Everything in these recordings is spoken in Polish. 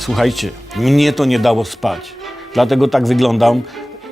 Słuchajcie, mnie to nie dało spać. Dlatego tak wyglądam.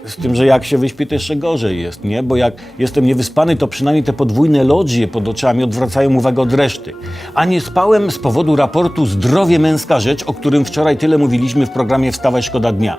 Z tym, że jak się wyśpię, to jeszcze gorzej jest, nie? Bo jak jestem niewyspany, to przynajmniej te podwójne lodzie pod oczami odwracają uwagę od reszty. A nie spałem z powodu raportu Zdrowie Męska Rzecz, o którym wczoraj tyle mówiliśmy w programie Wstawaj Szkoda Dnia.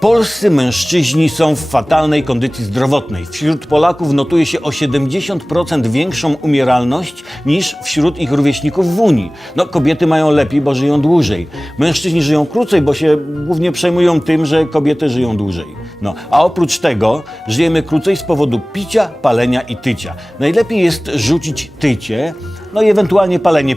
Polscy mężczyźni są w fatalnej kondycji zdrowotnej. Wśród Polaków notuje się o 70% większą umieralność niż wśród ich rówieśników w Unii. No, kobiety mają lepiej, bo żyją dłużej. Mężczyźni żyją krócej, bo się głównie przejmują tym, że kobiety żyją dłużej. No, a oprócz tego żyjemy krócej z powodu picia, palenia i tycia. Najlepiej jest rzucić tycie, no i ewentualnie palenie.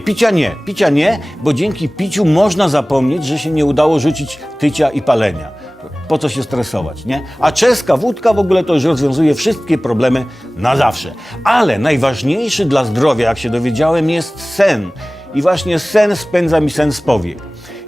Picia nie, picia nie, bo dzięki piciu można zapomnieć, że się nie udało rzucić tycia i palenia po co się stresować, nie? A czeska wódka w ogóle to już rozwiązuje wszystkie problemy na zawsze. Ale najważniejszy dla zdrowia, jak się dowiedziałem, jest sen. I właśnie sen spędza mi sen z powiek.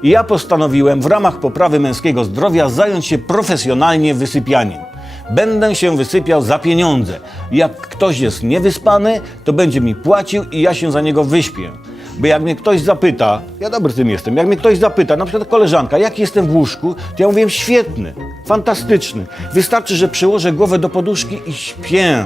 I ja postanowiłem w ramach poprawy męskiego zdrowia zająć się profesjonalnie wysypianiem. Będę się wysypiał za pieniądze. Jak ktoś jest niewyspany, to będzie mi płacił i ja się za niego wyśpię. Bo jak mnie ktoś zapyta, ja dobry tym jestem, jak mnie ktoś zapyta, na przykład koleżanka, jak jestem w łóżku, to ja mówię świetny, fantastyczny. Wystarczy, że przyłożę głowę do poduszki i śpię.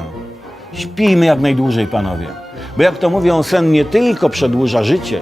Śpijmy jak najdłużej, panowie. Bo jak to mówią, sen nie tylko przedłuża życie,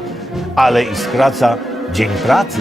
ale i skraca dzień pracy.